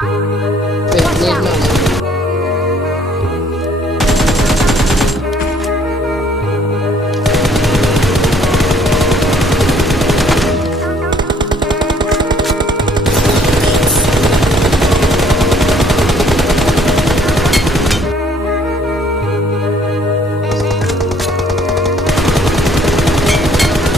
i'm